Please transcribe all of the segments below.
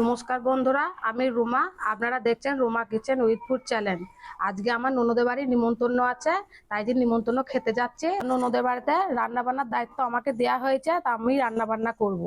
নমস্কার বন্ধুরা, আমি রুমা। আপনারা দেখছেন Ruma kitchen with food channel আজকে আমার ননদের বাড়ি নিমন্ত্রণ আছে, তাই যে নিমন্ত্রণ খেতে যাচ্ছে। ননদের বাড়িতে রান্না বান্নার দায়িত্ব আমাকে দেয়া হয়েছে, তা আমি রান্না বান্না করব।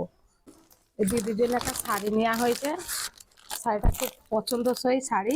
দিদির জন্য একটা শাড়ি নেওয়া হয়েছে। শাড়িটা খুব পছন্দসই শাড়ি।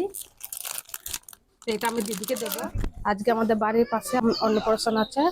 এটা আমি দিদিকে দেবো। আজকে আমাদের বাড়ির পাশে অন্নপ্রাশন আছে।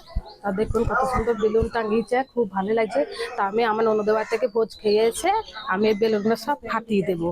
তা দেখুন কত সুন্দর বেলুন টাঙিয়েছে, খুব ভালো লাগছে। তা আমি আমার অন্যদের বাড়ি থেকে ভোজ খেয়েছে, আমি বেলুনগুলো সব ফাটিয়ে দেবো।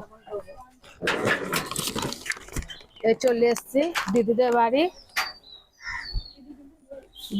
এই চলে এসছি দিদিদের বাড়ি।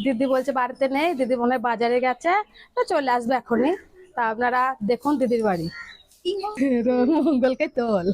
দিদি বলছে, বাড়িতে নেই, দিদি মনে বাজারে গেছে। তো চলে আসবে এখনই। তা আপনারা দেখুন দিদির বাড়ি। মঙ্গলকে তোল।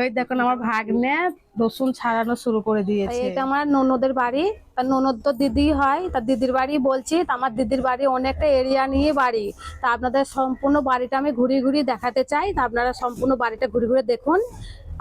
ওই দেখুন আমার ভাগ্নে রসুন ছাড়ানো শুরু করে দিয়েছে। এটা আমার ননদের বাড়ি তার ননদ তো দিদি হয় তার দিদির বাড়ি বলছি আমার দিদির বাড়ি অনেকটা এরিয়া নিয়ে বাড়ি। তা আপনাদের সম্পূর্ণ বাড়িটা আমি ঘুরিয়ে ঘুরিয়ে দেখাতে চাই, তা আপনারা সম্পূর্ণ বাড়িটা ঘুরে ঘুরে দেখুন।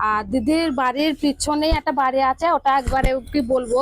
আর দিদির বাড়ির পিছনেই একটা বাড়ি আছে, ওটা একবারে কি বলব,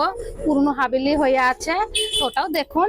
পুরনো হাবেলি হয়ে আছে ওটাও দেখুন।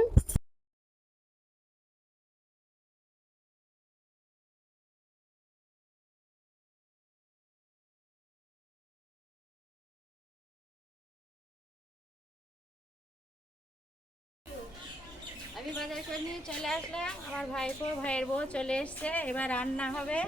আমি বাজার করে নিয়ে চলে আসলাম। আমার ভাইপো, ভাইয়ের বউ চলে এসছে। এবার রান্না হবে।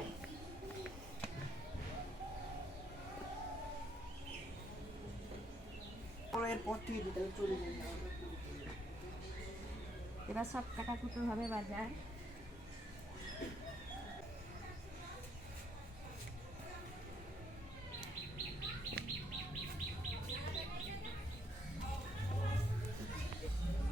এবার সব কাটা কুটো হবে বাজার।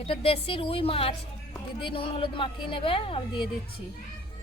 এটা দেশি রুই মাছ। দিদি নুন হলুদ মাখিয়ে নেবে, আমি দিয়ে দিচ্ছি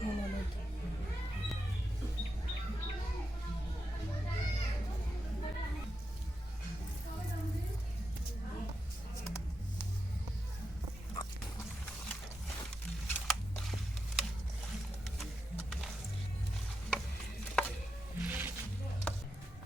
নুন হলুদ।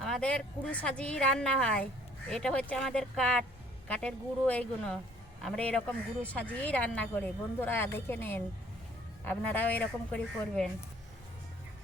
আমাদের কুড়ু সাজিয়ে রান্না হয়। এটা হচ্ছে আমাদের কাঠ, কাঠের গুঁড়ো এইগুলো। আমরা এরকম গুঁড়ো সাজিয়েই রান্না করি। বন্ধুরা, দেখে নেন, আপনারাও এরকম করে করবেন।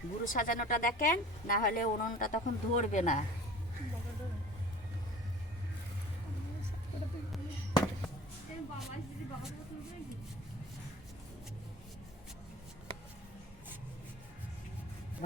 গুঁড়ো সাজানোটা দেখেন, না হলে উনুনটা তখন ধরবে না।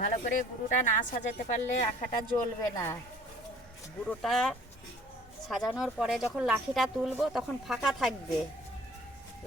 ভালো করে গুঁড়োটা না সাজাতে পারলে আখাটা জ্বলবে না। গুঁড়োটা সাজানোর পরে যখন লাঠিটা তুলবো তখন ফাঁকা থাকবে।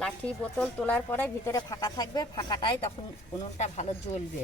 লাঠি বোতল তোলার পরে ভিতরে ফাঁকা থাকবে, ফাঁকাটাই তখন উনুনটা ভালো জ্বলবে।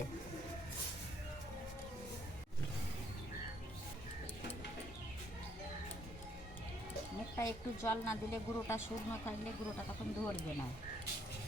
মুখটা একটু জল না দিলে গুঁড়োটা শুকনো থাকলে গুঁড়োটা তখন ধরবে না।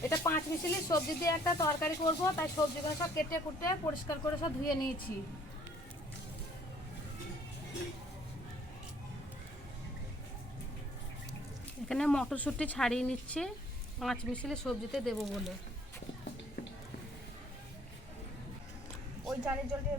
এটা পাঁচ মিশালি সবজি দিয়ে একটা তরকারি করব, তাই সবজিগুলো সব কেটে কুটে পরিষ্কার করে সব ধুয়ে নিয়েছি। এখানে মটরশুঁটি ছাড়িয়ে নিচ্ছি। পাঁচ মিশালি সবজিতে দেবো বলে। ওই জালের জলটি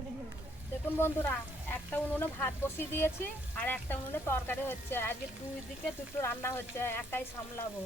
দেখুন বন্ধুরা একটা উনুনে ভাত বসিয়ে দিয়েছি আর একটা উনুনে তরকারি হচ্ছে। আজকে দুই দিকে দুটো রান্না হচ্ছে একাই সামলাবো।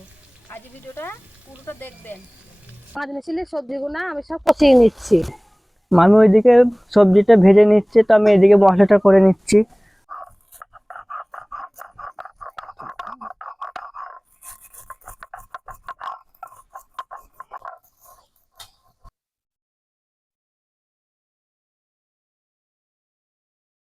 আজ ভিডিওটা পুরোটা দেখবেন। পাঁচ মিশালি সবজিগুলো আমি সব কষিয়ে নিচ্ছি। আমি ওইদিকে সবজিটা ভেজে নিচ্ছে তো আমি এদিকে মশলাটা করে নিচ্ছি।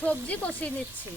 সবজি কষিয়ে নিচ্ছি।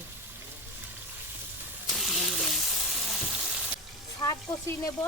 শাক কষিয়ে নেব।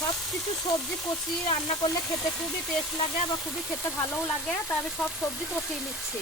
সব কিছু সবজি কষিয়ে রান্না করলে খেতে খুবই টেস্ট লাগে বা খুবই খেতে ভালোও লাগে, তাই আমি সব সবজি কষিয়ে নিচ্ছি।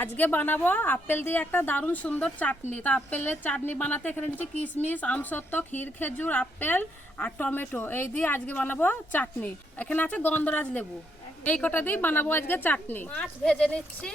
আজকে বানাবো আপেল দিয়ে একটা দারুণ সুন্দর চাটনি। তো আপেলের চাটনি বানাতে এখানে নিচে কিশমিশ আমসত্ত্ব ক্ষীর, খেজুর, আপেল আর টমেটো। এই দিয়ে আজকে বানাবো চাটনি। এখানে আছে গন্ধরাজ লেবু। এই কটা দিয়ে বানাবো আজকে চাটনি। মাছ ভেজে নিচ্ছি।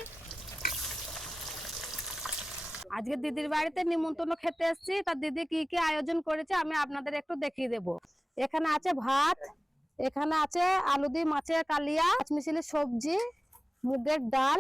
আজকে দিদির বাড়িতে নিমন্ত্রণ খেতে এসেছি। তার দিদি কি কি আয়োজন করেছে আমি আপনাদের একটু দেখিয়ে দেব। এখানে আছে ভাত এখানে আছে আলু দিয়ে মাছের কালিয়া মিশিলি সবজি মুগের ডাল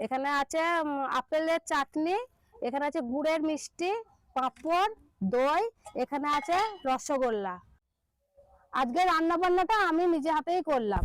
এখানে আছে আপেলের চাটনি এখানে আছে গুড়ের মিষ্টি পাঁপড় দই এখানে আছে রসগোল্লা। আজকে রান্না বান্নাটা আমি নিজে হাতেই করলাম।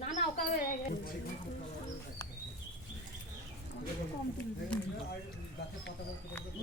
না না ওকে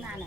না না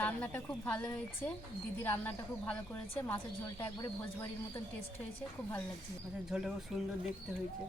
রান্নাটা খুব ভালো হয়েছে। দিদি রান্নাটা খুব ভালো করেছে। মাছের ঝোলটা একবারে ভোজবাড়ির মতন টেস্ট হয়েছে। খুব ভালো লাগছে। মাছের ঝোলটা খুব সুন্দর দেখতে হয়েছে।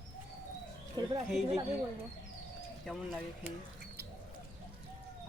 খেয়ে দেখি। কেমন লাগে খেয়ে?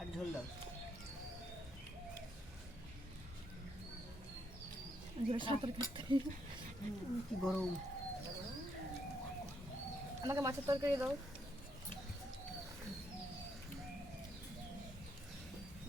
আর ঝোল দাও। কি গরম। আমাকে মাছের তরকারি দাও।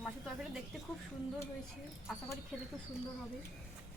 মাছের তরকারি দেখতে খুব সুন্দর হয়েছে। আশা করি খেতে খুব সুন্দর হবে।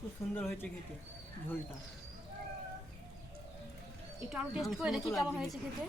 খুব সুন্দর হয়েছে খেতে ঝোলটা। একটু আরও টেস্ট করে দেখি কেমন হয়েছে খেতে।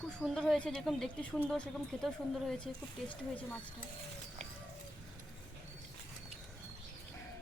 খুব সুন্দর হয়েছে যেরকম দেখতে সুন্দর সেরকম খেতেও সুন্দর হয়েছে। খুব টেস্ট হয়েছে মাছটা।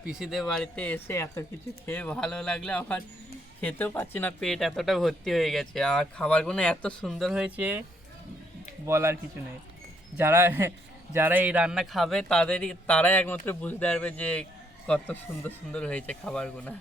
পিসিদের বাড়িতে এসে এত কিছু খেয়ে ভালো লাগল আবার খেতেও পাচ্ছি না, পেট এতটা ভর্তি হয়ে গেছে। আর খাবারগুলো এত সুন্দর হয়েছে, বলার কিছু নেই। যারা যারা এই রান্না খাবে, তাদেরই, তারাই একমাত্র বুঝতে পারবে যে কত সুন্দর সুন্দর হয়েছে খাবারগুলো।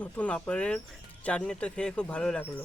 নতুন আপেলের চাটনি তো খেয়ে খুব ভালো লাগল।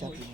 চাটনি।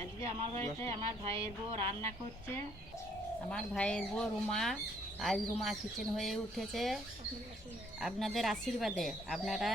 আজকে আমার বাড়িতে আমার ভাইয়ের বউ রান্না করছে। আমার ভাইয়ের বউ রুমা আজ রুমা কিচেন হয়ে উঠেছে। আপনাদের আশীর্বাদে আপনারা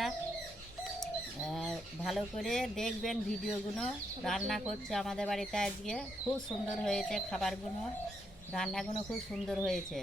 ভালো করে দেখবেন ভিডিওগুলো। রান্না করছে আমাদের বাড়িতে আজকে। খুব সুন্দর হয়েছে খাবারগুলো। রান্নাগুলো খুব সুন্দর হয়েছে।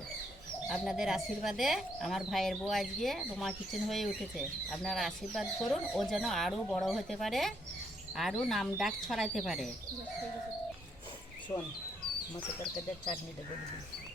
আপনাদের আশীর্বাদে আমার ভাইয়ের বউ আজকে রুমা কিচেন হয়ে উঠেছে। আপনারা আশীর্বাদ করুন, ও যেন আরও বড় হতে পারে আরও নাম ডাক ছড়াইতে পারে। শোন, মাছের তরকারির চাটনিটা করে দিই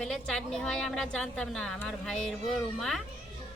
আপেলের চাটনি হয় আমরা জানতাম না। আমার ভাইয়ের বউ রুমা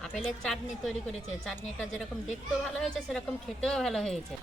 আপেলের চাটনি তৈরি করেছে। চাটনিটা যেরকম দেখতেও ভালো হয়েছে সেরকম খেতেও ভালো হয়েছে।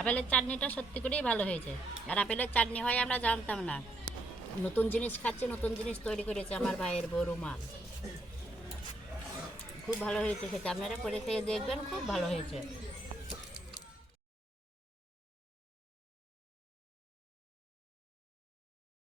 আপেলের চাটনিটা সত্যি করেই ভালো হয়েছে। আর আপেলের চাটনি হয় আমরা জানতাম না। নতুন জিনিস খাচ্ছে নতুন জিনিস তৈরি করেছে আমার ভাইয়ের বড় মা। খুব ভালো হয়েছে খেতে। আপনারা করে খেয়ে দেখবেন খুব ভালো হয়েছে।